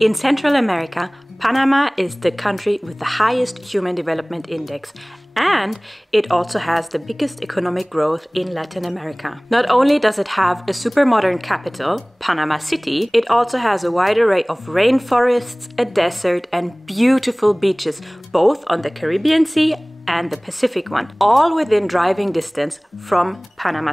In Central America, Panama is the country with the highest Human Development Index and it also has the biggest economic growth in Latin America. Not only does it have a super modern capital, Panama City, it also has a wide array of rainforests, a desert, and beautiful beaches, both on the Caribbean Sea and the Pacific one, all within driving distance from Panama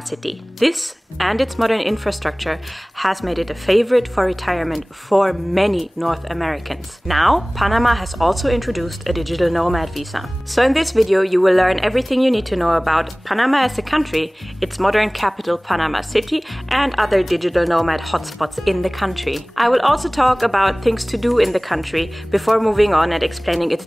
City. This and its modern infrastructure has made it a favorite for retirement for many North Americans. Now, Panama has also introduced a digital nomad visa. So in this video, you will learn everything you need to know about Panama as a country, its modern capital Panama City, and other digital nomad hotspots in the country. I will also talk about things to do in the country before moving on and explaining its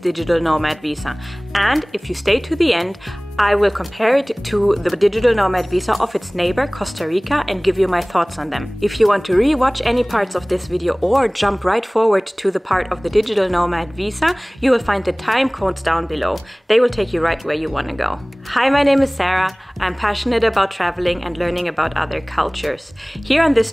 digital nomad visa. And if you stay to the end, I will compare it to the digital nomad visa of its neighbor, Costa Rica, and give you my thoughts on them. If you want to re-watch any parts of this video or jump right forward to the part of the digital nomad visa, you will find the time codes down below. They will take you right where you want to go. Hi, my name is Sara. I'm passionate about traveling and learning about other cultures. Here on this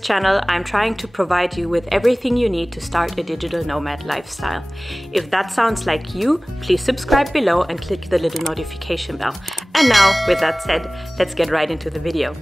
channel, I'm trying to provide you with everything you need to start a digital nomad lifestyle. If that sounds like you, please subscribe below and click the little notification bell. And now, with that said, let's get right into the video.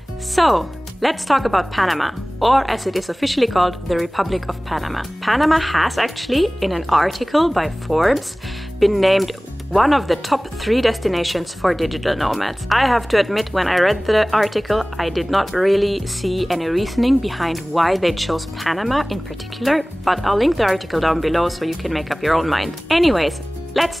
So, let's talk about Panama, or as it is officially called, the Republic of Panama. Panama has actually, in an article by Forbes, been named one of the top three destinations for digital nomads. I have to admit, when I read the article, I did not really see any reasoning behind why they chose Panama in particular, but I'll link the article down below so you can make up your own mind. Anyways, Let's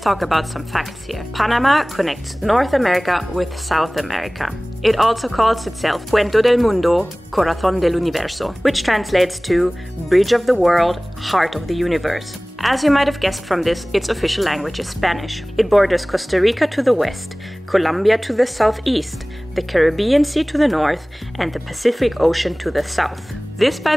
talk about some facts here. Panama connects North America with South America. It also calls itself Puente del Mundo, Corazón del Universo, which translates to Bridge of the World, Heart of the Universe. As you might have guessed from this, its official language is Spanish. It borders Costa Rica to the west, Colombia to the southeast, the Caribbean Sea to the north, and the Pacific Ocean to the south. This, by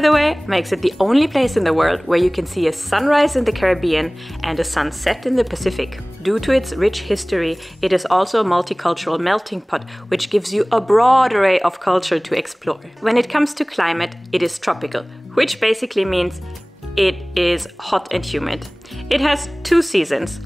the way, makes it the only place in the world where you can see a sunrise in the Caribbean and a sunset in the Pacific. Due to its rich history, it is also a multicultural melting pot, which gives you a broad array of culture to explore. When it comes to climate, it is tropical, which basically means it is hot and humid. It has two seasons.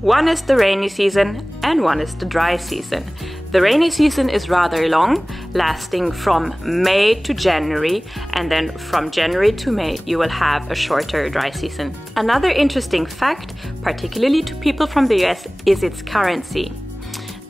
One is the rainy season and one is the dry season. The rainy season is rather long, lasting from May to January, and then from January to May you will have a shorter dry season. Another interesting fact, particularly to people from the US, is its currency.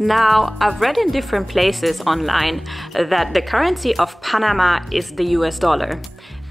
Now, I've read in different places online that the currency of Panama is the US dollar.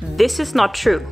This is not true.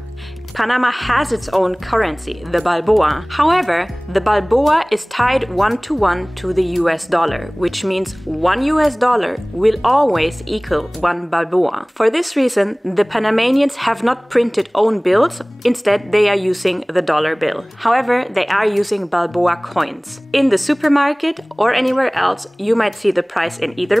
Panama has its own currency, the Balboa. However, the Balboa is tied one to one to the US dollar, which means one US dollar will always equal one Balboa. For this reason, the Panamanians have not printed own bills, instead, they are using the dollar bill. However, they are using Balboa coins. In the supermarket or anywhere else, you might see the price in either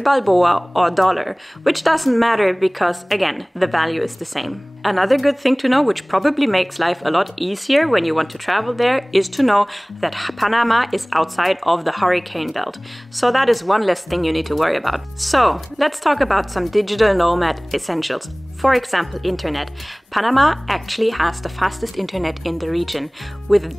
Balboa or dollar, which doesn't matter because, again, the value is the same. Another good thing to know, which probably makes life a lot easier when you want to travel there, is to know that Panama is outside of the hurricane belt. So that is one less thing you need to worry about. So let's talk about some digital nomad essentials. For example, internet. Panama actually has the fastest internet in the region, with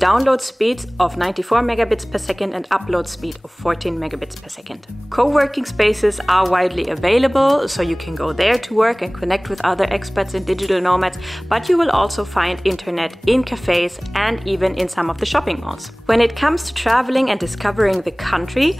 download speeds of 94 megabits per second and upload speed of 14 megabits per second. Co-working spaces are widely available, so you can go there to work and connect with other experts and digital nomads, but you will also find internet in cafes and even in some of the shopping malls. When it comes to traveling and discovering the country,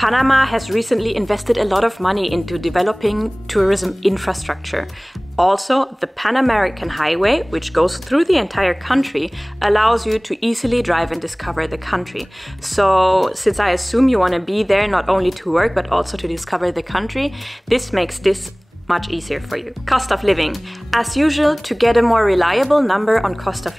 Panama has recently invested a lot of money into developing tourism infrastructure. Also, the Pan American Highway, which goes through the entire country, allows you to easily drive and discover the country. So, since I assume you want to be there not only to work but also to discover the country, this makes this much easier for you. Cost of living. As usual, to get a more reliable number on cost of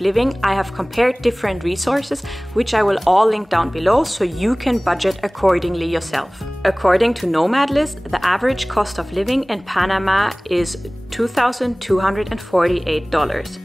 living, I have compared different resources, which I will all link down below so you can budget accordingly yourself. According to Nomadlist, the average cost of living in Panama is $2,248.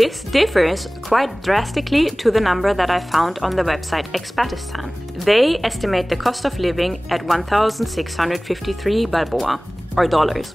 This differs quite drastically to the number that I found on the website Expatistan. They estimate the cost of living at 1,653 Balboa or dollars.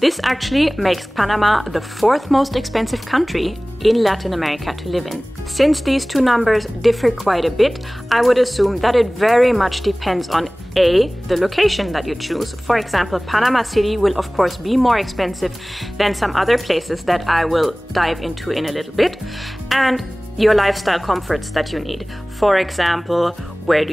This actually makes Panama the fourth most expensive country in Latin America to live in. Since these two numbers differ quite a bit, I would assume that it very much depends on A, the location that you choose. For example, Panama City will of course be more expensive than some other places that I will dive into in a little bit. And your lifestyle comforts that you need. For example, where do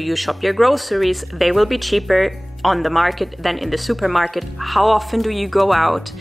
you shop your groceries? They will be cheaper on the market than in the supermarket. How often do you go out?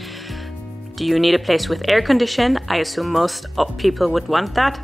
Do you need a place with air condition? I assume most people would want that.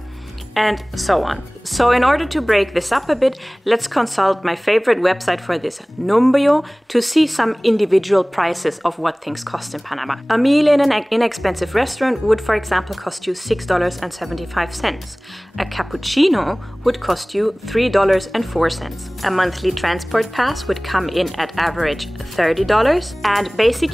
And so on. So in order to break this up a bit, let's consult my favorite website for this, Numbeo, to see some individual prices of what things cost in Panama. A meal in an inexpensive restaurant would, for example, cost you $6.75. A cappuccino would cost you $3.04. A monthly transport pass would come in at average $30, and basic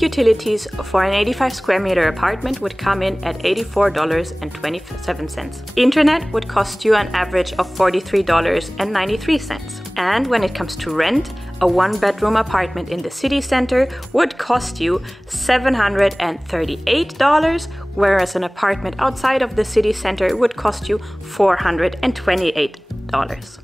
utilities for an 85 square meter apartment would come in at $84.27. Internet would cost you an average of of $43.93. And when it comes to rent, a one bedroom apartment in the city center would cost you $738, whereas an apartment outside of the city center would cost you $428.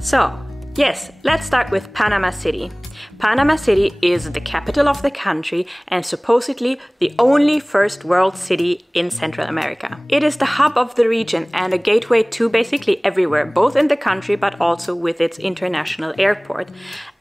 So, yes, let's start with Panama City. Panama City is the capital of the country and supposedly the only first world city in Central America. It is the hub of the region and a gateway to basically everywhere, both in the country but also with its international airport.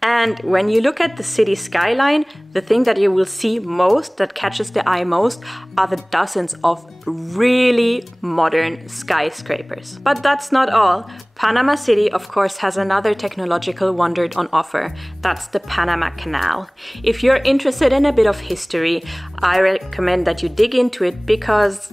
And when you look at the city skyline, the thing that you will see most, that catches the eye most, are the dozens of really modern skyscrapers. But that's not all. Panama City, of course, has another technological wonder on offer. That's the Panama Canal. If you're interested in a bit of history, I recommend that you dig into it because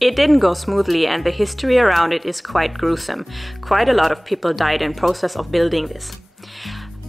it didn't go smoothly and the history around it is quite gruesome. Quite a lot of people died in process of building this.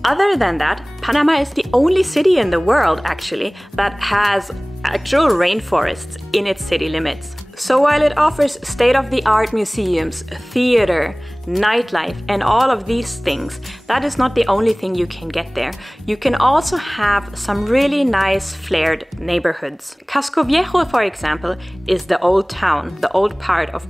Other than that, Panama is the only city in the world, actually, that has actual rainforests in its city limits. So while it offers state-of-the-art museums, theater, nightlife, and all of these things, that is not the only thing you can get there. You can also have some really nice flared neighborhoods. Casco Viejo, for example, is the old town, the old part of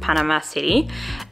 Panama City,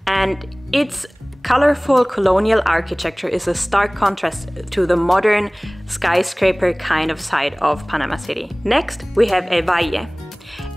and it's Colorful colonial architecture is a stark contrast to the modern skyscraper kind of side of Panama City. Next, we have El Valle.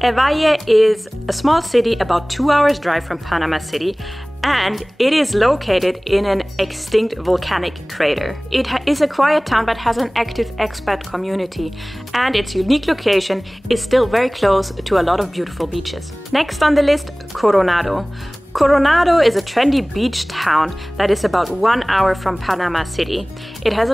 El is a small city about two hours drive from Panama City and it is located in an extinct volcanic crater. It is a quiet town but has an active expat community, and its unique location is still very close to a lot of beautiful beaches. Next on the list, Coronado. Coronado is a trendy beach town that is about one hour from Panama City. It has a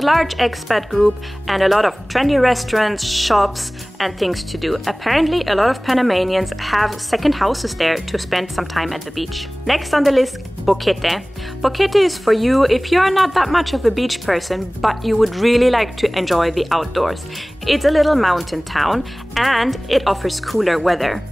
large expat group and a lot of trendy restaurants, shops, and things to do. Apparently, a lot of Panamanians have second houses there to spend some time at the beach. Next on the list, Boquete. Boquete is for you if you're not that much of a beach person, but you would really like to enjoy the outdoors. It's a little mountain town and it offers cooler weather.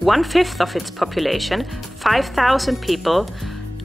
One fifth of its population, 5,000 people,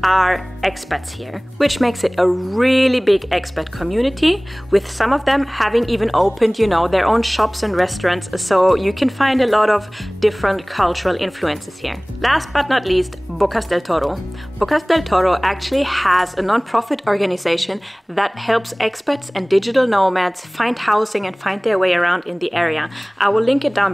are expats here, which makes it a really big expat community, with some of them having even opened, you know, their own shops and restaurants, so you can find a lot of different cultural influences here. Last but not least, Bocas del Toro. Bocas del Toro actually has a non-profit organization that helps expats and digital nomads find housing and find their way around in the area. I will link it down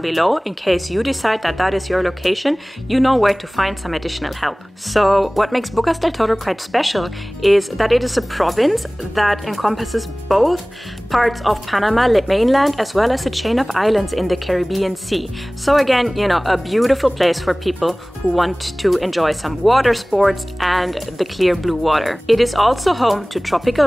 below in case you decide that that is your location, you know where to find some additional help. So what makes Bocas del Toro quite special is that it is a province that encompasses both parts of Panama the mainland as well as a chain of islands in the Caribbean Sea. So again, you know, a beautiful place for people who want to enjoy some water sports and the clear blue water. It is also home to tropical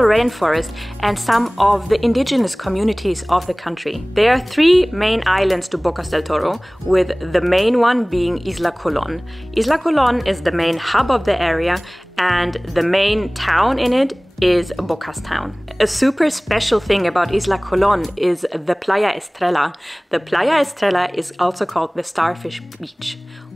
rainforest and some of the indigenous communities of the country. There are three main islands to Bocas del Toro, with the main one being Isla Colon. Isla Colon is the main hub of the area and the main town in it is Bocas town. A super special thing about Isla Colon is the Playa Estrella. The Playa Estrella is also called the Starfish Beach.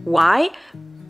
Why?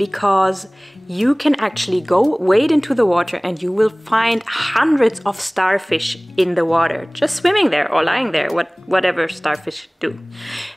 because you can actually go wade into the water and you will find hundreds of starfish in the water, just swimming there or lying there, what, whatever starfish do.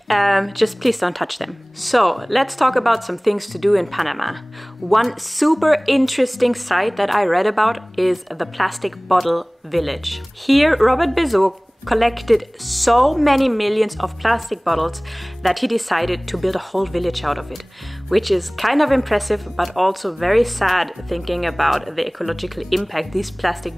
Um, just please don't touch them. So let's talk about some things to do in Panama. One super interesting site that I read about is the Plastic Bottle Village. Here, Robert Bezeau collected so many millions of plastic bottles that he decided to build a whole village out of it, which is kind of impressive but also very sad thinking about the ecological impact these plastic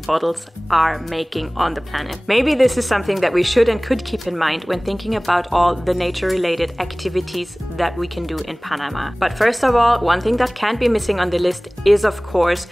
bottles are making on the planet. Maybe this is something that we should and could keep in mind when thinking about all the nature related activities that we can do in Panama. But first of all, one thing that can't be missing on the list is of course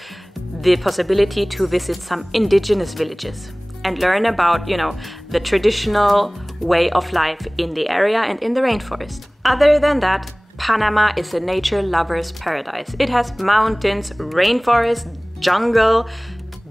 the possibility to visit some indigenous villages and learn about, you know, the traditional way of life in the area and in the rainforest. Other than that, Panama is a nature lover's paradise. It has mountains, rainforest, jungle,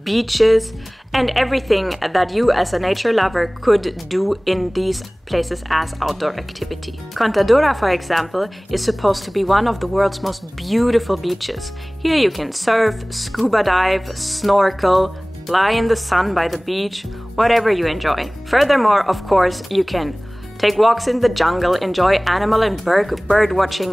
beaches, and everything that you as a nature lover could do in these places as outdoor activity. Contadora, for example, is supposed to be one of the world's most beautiful beaches. Here you can surf, scuba dive, snorkel, lie in the sun by the beach, whatever you enjoy. Furthermore, of course, you can take walks in the jungle, enjoy animal and bird, bird watching,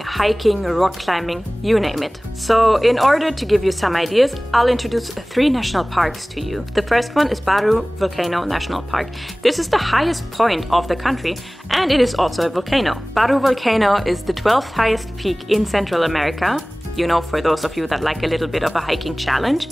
hiking, rock climbing, you name it. So in order to give you some ideas, I'll introduce three national parks to you. The first one is Baru Volcano National Park. This is the highest point of the country and it is also a volcano. Baru Volcano is the 12th highest peak in Central America you know, for those of you that like a little bit of a hiking challenge.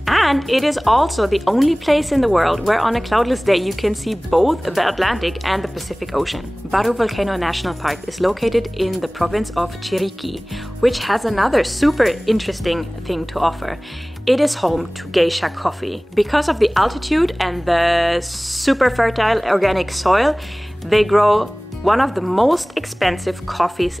And it is also the only place in the world where on a cloudless day you can see both the Atlantic and the Pacific Ocean. Baru Volcano National Park is located in the province of Chiriquí, which has another super interesting thing to offer. It is home to geisha coffee. Because of the altitude and the super fertile organic soil, they grow one of the most expensive coffees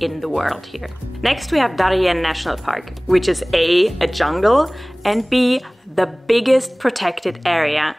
in the world here. Next we have Darien National Park, which is A, a jungle, and B, the biggest protected area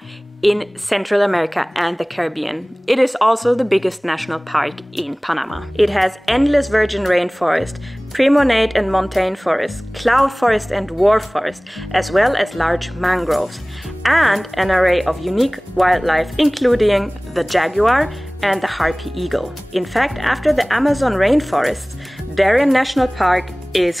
in Central America and the Caribbean. It is also the biggest national park in Panama. It has endless virgin rainforest, premontane and montane forest, cloud forest and dwarf forest, as well as large mangroves, and an array of unique wildlife including the jaguar and the harpy eagle. In fact, after the Amazon rainforests, Darien National Park is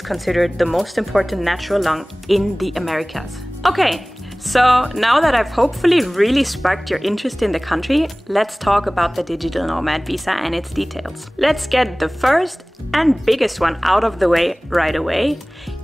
considered the most important natural lung in the Americas. Okay, so now that I've hopefully really sparked your interest in the country, let's talk about the digital nomad visa and its details. Let's get the first and biggest one out of the way right away.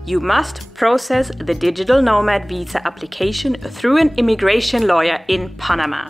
You must process the digital nomad visa application through an immigration lawyer in Panama.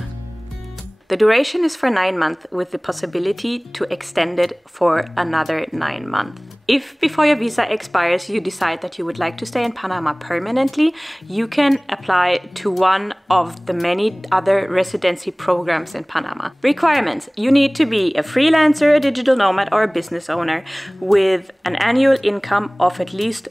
The duration is for nine months with the possibility to extend it for another nine months. If before your visa expires you decide that you would like to stay in Panama permanently, you can apply to one of the many other residency programs in Panama. Requirements You need to be a freelancer, a digital nomad, or a business owner with an annual income of at least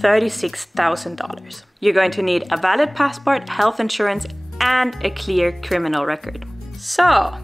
$36,000. You're going to need a valid passport, health insurance, and a clear criminal record. So,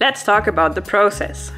let's talk about the process.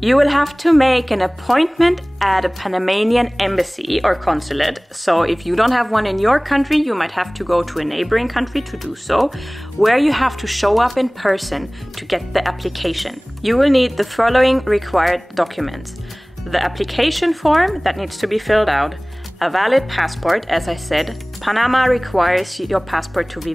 You will have to make an appointment at a Panamanian embassy or consulate. So, if you don't have one in your country, you might have to go to a neighboring country to do so, where you have to show up in person to get the application. You will need the following required documents the application form that needs to be filled out, a valid passport, as I said, Panama requires your passport to be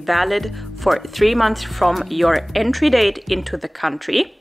valid for three months from your entry date into the country.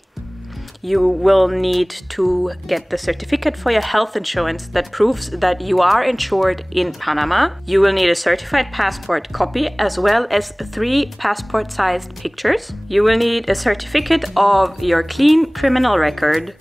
You will need to get the certificate for your health insurance that proves that you are insured in Panama. You will need a certified passport copy as well as three passport sized pictures. You will need a certificate of your clean criminal record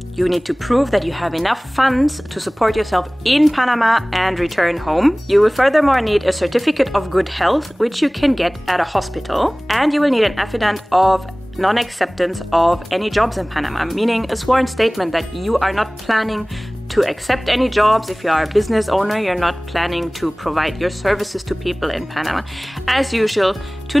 you need to prove that you have enough funds to support yourself in Panama and return home. You will furthermore need a certificate of good health, which you can get at a hospital. And you will need an affidavit of non acceptance of any jobs in Panama, meaning a sworn statement that you are not planning to accept any jobs. If you are a business owner, you're not planning to provide your services to people in Panama. As usual, to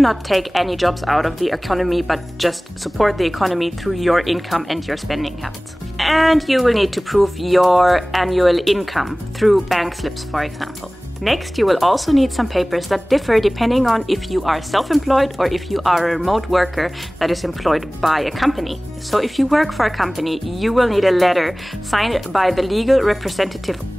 not take any jobs out of the economy, but just support the economy through your income and your spending habits. And you will need to prove your annual income through bank slips, for example. Next, you will also need some papers that differ depending on if you are self-employed or if you are a remote worker that is employed by a company. So if you work for a company, you will need a letter signed by the legal representative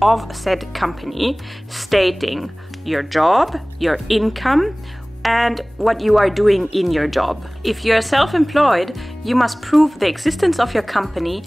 of said company stating your job, your income, and what you are doing in your job. If you're self-employed, you must prove the existence of your company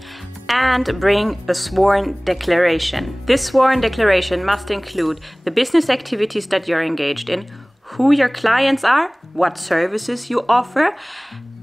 and bring a sworn declaration. This sworn declaration must include the business activities that you're engaged in, who your clients are, what services you offer,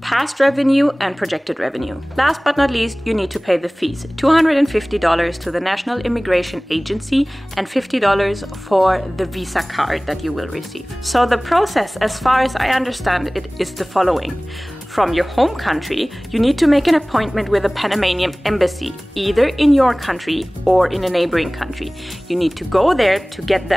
past revenue and projected revenue. Last but not least, you need to pay the fees. $250 to the National Immigration Agency and $50 for the visa card that you will receive. So the process, as far as I understand it, is the following. From your home country, you need to make an appointment with a Panamanian embassy, either in your country or in a neighboring country. You need to go there to get the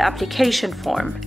application form.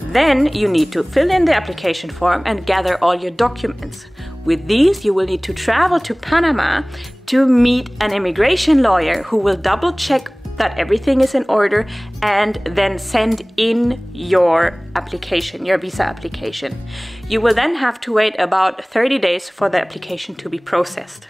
Then you need to fill in the application form and gather all your documents. With these, you will need to travel to Panama to meet an immigration lawyer who will double check that everything is in order and then send in your application, your visa application. You will then have to wait about 30 days for the application to be processed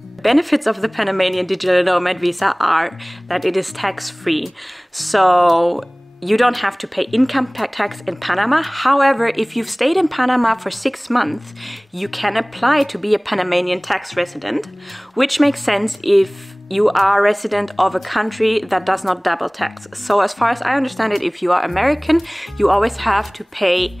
The benefits of the Panamanian digital nomad visa are that it is tax free. So you don't have to pay income tax in Panama. However, if you've stayed in Panama for six months, you can apply to be a Panamanian tax resident, which makes sense if you are a resident of a country that does not double tax. So as far as I understand it, if you are American, you always have to pay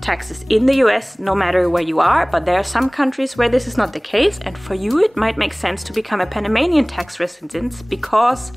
taxes in the US no matter where you are, but there are some countries where this is not the case, and for you it might make sense to become a Panamanian tax resident because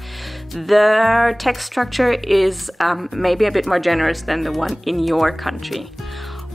the tax structure is um, maybe a bit more generous than the one in your country.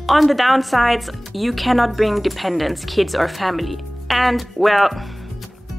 On the downsides, you cannot bring dependents, kids, or family. And well,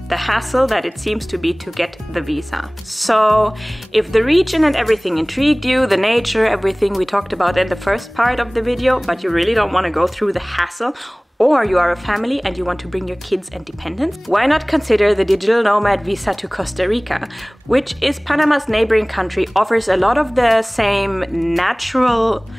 the hassle that it seems to be to get the visa. So if the region and everything intrigued you, the nature, everything we talked about in the first part of the video, but you really don't want to go through the hassle, or you are a family and you want to bring your kids and dependents, why not consider the digital nomad visa to Costa Rica, which is Panama's neighboring country, offers a lot of the same natural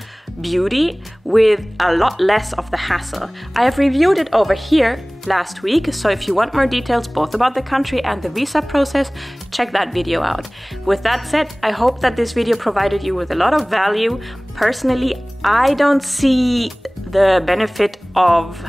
beauty with a lot less of the hassle. I have reviewed it over here last week, so if you want more details both about the country and the visa process, check that video out. With that said, I hope that this video provided you with a lot of value. Personally, I don't see the benefit of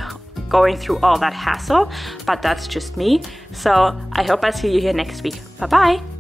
going through all that hassle, but that's just me. So I hope I see you here next week. Bye bye.